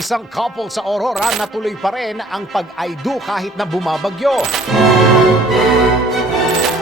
Isang couple sa Aurora na tuloy pa rin ang pag-I do kahit na bumabagyo.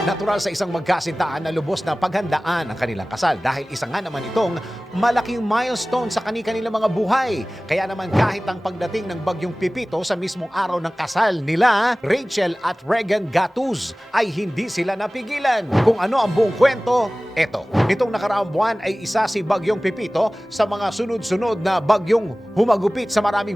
Natural sa isang magkasintahan na lubos na paghandaan ang kanilang kasal dahil isa nga naman itong malaking milestone sa kani-kanilang mga buhay. Kaya naman kahit ang pagdating ng bagyong Pipito sa mismong araw ng kasal nila, Rachel at Regan Gatuz ay hindi sila napigilan. Kung ano ang buong kwento, eto. Nitong nakaraang buwan ay isa si Bagyong Pipito sa mga sunod-sunod na bagyong humagupit sa maraming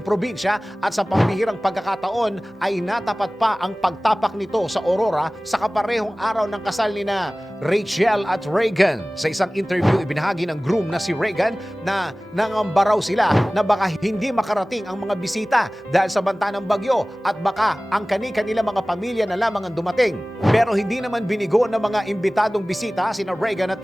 probinsya at sa pambihirang pagkakataon ay natapat pa ang pagtapak nito sa Aurora sa kaparehong araw ng kasal ni na Rachel at Reagan. Sa isang interview, ibinahagi ng groom na si Reagan na nangambaraw sila na baka hindi makarating ang mga bisita dahil sa banta ng bagyo at baka ang kani-kanila mga pamilya na lamang ang dumating. Pero hindi naman binigo ng mga imbitadong bisita sina Reagan at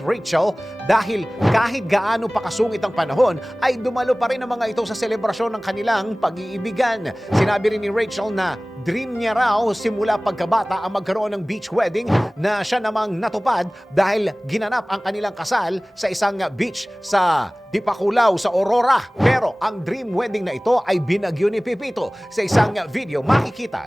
Rachel dahil kahit gaano pa kasungit ang panahon ay dumalo pa rin ang mga ito sa selebrasyon ng kanilang pag-iibigan. Sinabi rin ni Rachel na dream niya raw simula pagkabata ang magkaroon ng beach wedding na siya namang natupad dahil ginanap ang kanilang kasal sa isang beach sa Dipakulaw sa Aurora. Pero ang dream wedding na ito ay binagyo ni Pipito. Sa isang video, makikita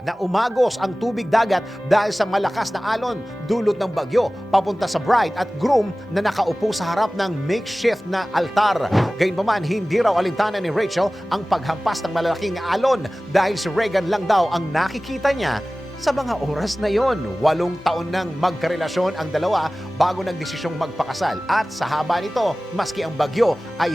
na umagos ang tubig dagat dahil sa malakas na alon dulot ng bagyo papunta sa bride at groom na nakaupo sa harap ng makeshift na altar. Gayunpaman, hindi raw alintana ni Rachel ang paghampas ng malalaking alon dahil si Regan lang daw ang nakikita niya sa mga oras na yon. Walong taon nang magkarelasyon ang dalawa bago nagdesisyong magpakasal. At sa haba nito, maski ang bagyo ay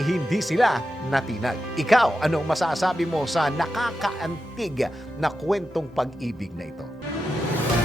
hindi sila natinag. Ikaw, anong masasabi mo sa nakakaantig na kwentong pag-ibig na ito?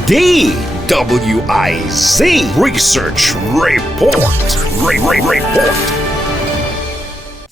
DWIZ Research Report. Re- Re- Report.